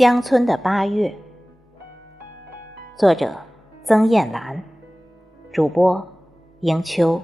乡村的八月，作者曾艳兰，主播迎秋。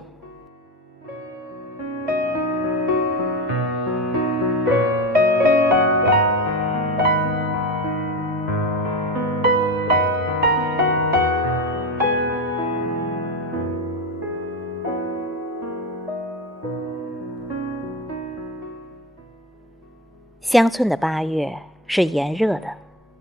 乡村的八月是炎热的，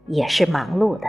也是忙碌的。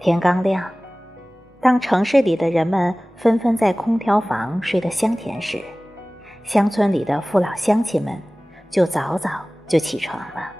天刚亮，当城市里的人们纷纷在空调房睡得香甜时，乡村里的父老乡亲们就早早就起床了。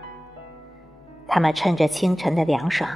他们趁着清晨的凉爽，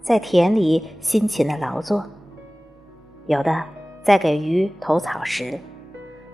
在田里辛勤的劳作，有的在给鱼投草食，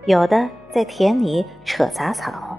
有的在田里扯杂草。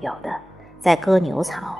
有的在割牛草，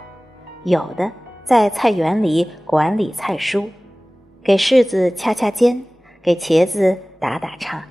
有的在菜园里管理菜蔬，给柿子掐掐尖，给茄子打打叉。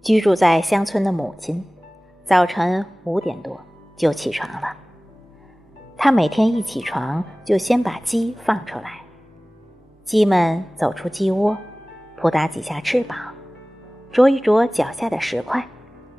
居住在乡村的母亲，早晨五点多就起床了。她每天一起床就先把鸡放出来，鸡们走出鸡窝，扑打几下翅膀，啄一啄脚下的石块。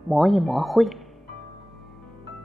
磨一磨灰。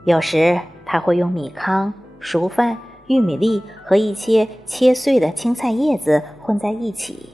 有时他会用米糠、熟饭、玉米粒和一些切碎的青菜叶子混在一起，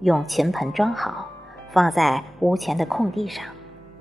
用琴盆装好，放在屋前的空地上，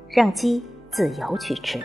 让鸡自由去吃。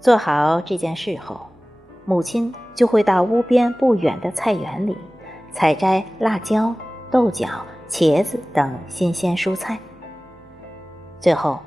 做好这件事后，母亲就会到屋边不远的菜园里，采摘辣椒、豆角、茄子等新鲜蔬菜。最后，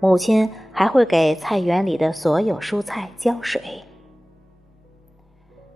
母亲还会给菜园里的所有蔬菜浇水。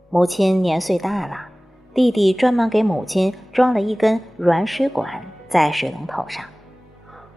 母亲年岁大了，弟弟专门给母亲装了一根软水管在水龙头上，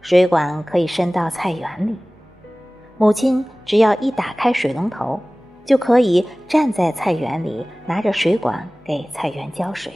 水管可以伸到菜园里。母亲只要一打开水龙头，就可以站在菜园里拿着水管给菜园浇水。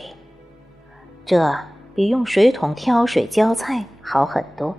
这比用水桶挑水浇菜好很多。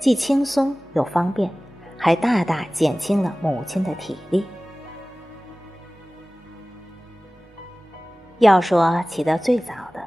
既轻松又方便，还大大减轻了母亲的体力。要说起得最早的，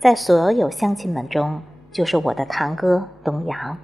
在所有乡亲们中，就是我的堂哥东阳。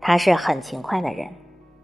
他是很勤快的人，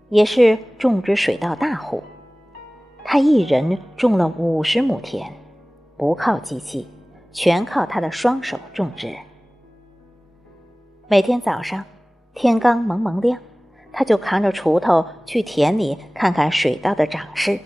也是种植水稻大户。他一人种了五十亩田，不靠机器，全靠他的双手种植。每天早上。天刚蒙蒙亮，他就扛着锄头去田里看看水稻的长势。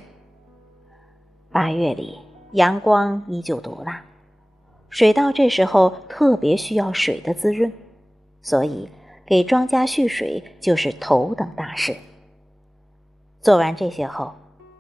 八月里阳光依旧毒辣，水稻这时候特别需要水的滋润，所以给庄稼蓄水就是头等大事。做完这些后，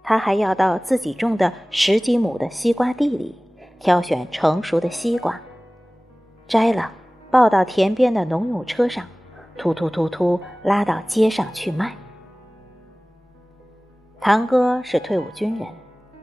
他还要到自己种的十几亩的西瓜地里挑选成熟的西瓜，摘了抱到田边的农用车上。突突突突，拉到街上去卖。堂哥是退伍军人，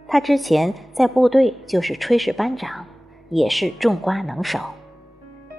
他之前在部队就是炊事班长，也是种瓜能手，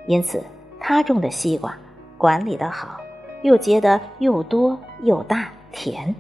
因此他种的西瓜管理的好，又结得又多又大甜。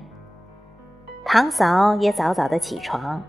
堂嫂也早早的起床，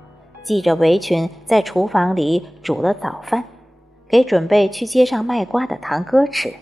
系着围裙在厨房里煮了早饭，给准备去街上卖瓜的堂哥吃。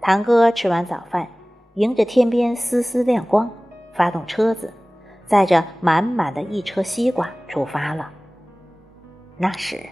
堂哥吃完早饭，迎着天边丝丝亮光，发动车子，载着满满的一车西瓜出发了。那时，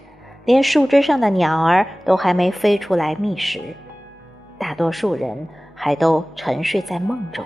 连树枝上的鸟儿都还没飞出来觅食，大多数人还都沉睡在梦中。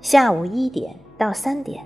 下午一点到三点，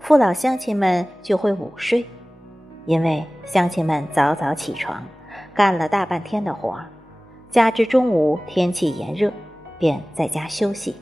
父老乡亲们就会午睡，因为乡亲们早早起床。干了大半天的活，加之中午天气炎热，便在家休息。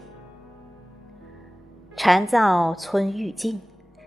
蝉噪村愈静，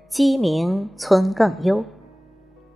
鸡鸣村更幽。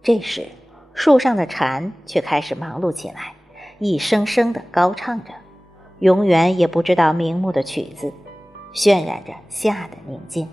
这时，树上的蝉却开始忙碌起来，一声声的高唱着，永远也不知道名目的曲子，渲染着夏的宁静。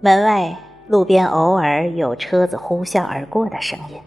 门外路边偶尔有车子呼啸而过的声音。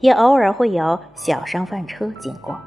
也偶尔会有小商贩车经过，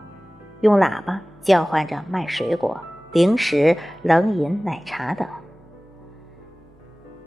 用喇叭叫唤着卖水果、零食、冷饮、奶茶等。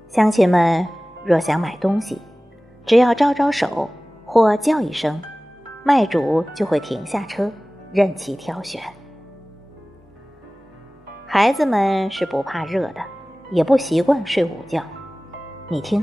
乡亲们若想买东西，只要招招手或叫一声，卖主就会停下车，任其挑选。孩子们是不怕热的，也不习惯睡午觉。你听，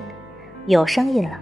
有声音了。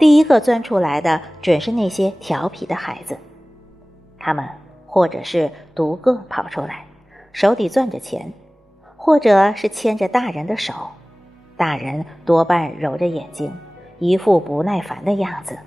第一个钻出来的准是那些调皮的孩子，他们或者是独个跑出来，手里攥着钱，或者是牵着大人的手，大人多半揉着眼睛，一副不耐烦的样子。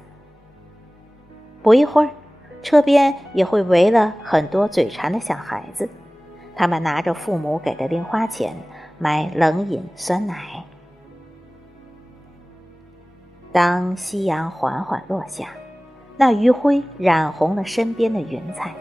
不一会儿，车边也会围了很多嘴馋的小孩子，他们拿着父母给的零花钱买冷饮、酸奶。当夕阳缓缓落下，那余晖染红了身边的云彩，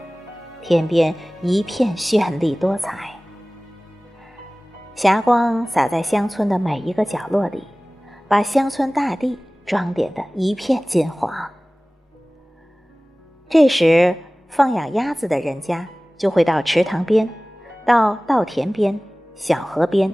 天边一片绚丽多彩。霞光洒在乡村的每一个角落里，把乡村大地装点的一片金黄。这时，放养鸭子的人家就会到池塘边、到稻田边、小河边，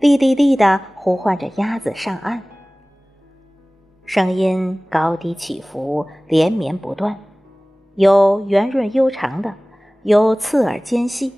沥沥沥地呼唤着鸭子上岸。声音高低起伏，连绵不断，有圆润悠长的，有刺耳尖细，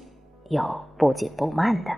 有不紧不慢的。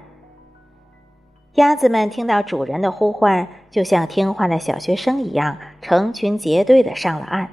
鸭子们听到主人的呼唤，就像听话的小学生一样，成群结队的上了岸，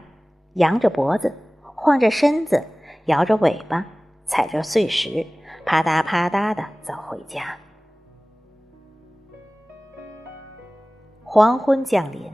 扬着脖子，晃着身子，摇着尾巴，踩着碎石，啪嗒啪嗒的走回家。黄昏降临。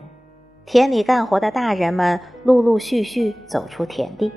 田里干活的大人们陆陆续续走出田地，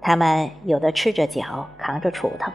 他们有的赤着脚扛着锄头，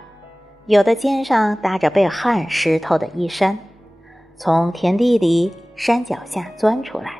有的肩上搭着被汗湿透的衣衫，从田地里山脚下钻出来，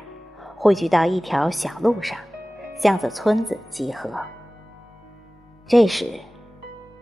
汇聚到一条小路上，向着村子集合。这时，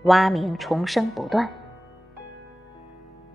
蛙鸣虫声不断。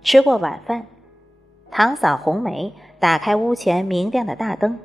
吃过晚饭，堂嫂红梅打开屋前明亮的大灯。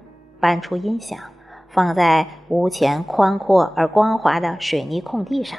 搬出音响，放在屋前宽阔而光滑的水泥空地上，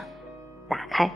打开。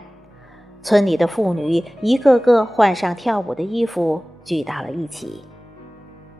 村里的妇女一个个换上跳舞的衣服，聚到了一起。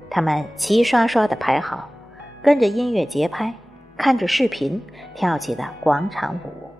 他们齐刷刷地排好，跟着音乐节拍，看着视频，跳起了广场舞。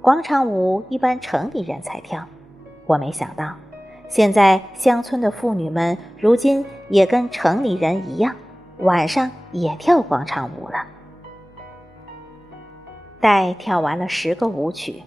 广场舞一般城里人才跳，我没想到。现在乡村的妇女们，如今也跟城里人一样，晚上也跳广场舞了。待跳完了十个舞曲，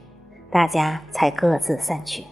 大家才各自散去。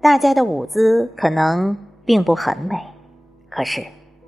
大家的舞姿可能并不很美，可是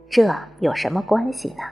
这有什么关系呢？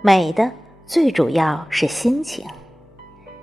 美的最主要是心情，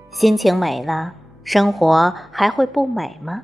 心情美了，生活还会不美吗？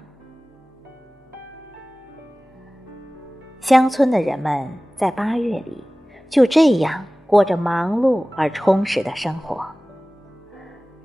乡村的人们在八月里就这样过着忙碌而充实的生活。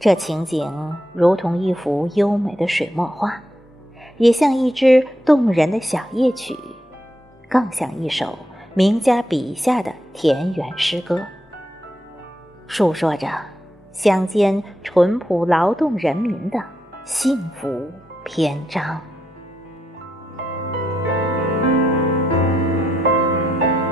这情景如同一幅优美的水墨画，也像一支动人的小夜曲，更像一首名家笔下的田园诗歌，述说着乡间淳朴劳动人民的幸福篇章。